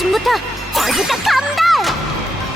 아침부터 잘부터 간다!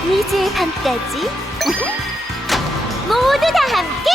미지의 밤까지 모두 다 함께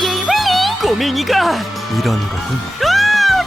율블링! 꼬맹이가 이런 거군.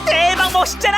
대박 멋있잖아.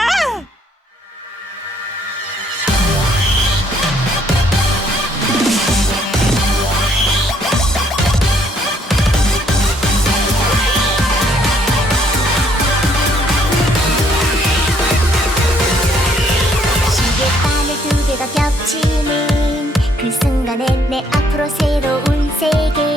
그 순간에 내 앞으로 새로운 세계.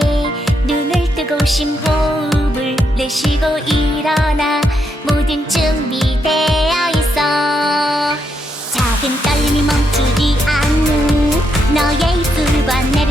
눈을 뜨고 심호흡을 내쉬고 일어나 모든 준비되어 있어. 작은 떨림이 멈추지 않는 너의 입술과 내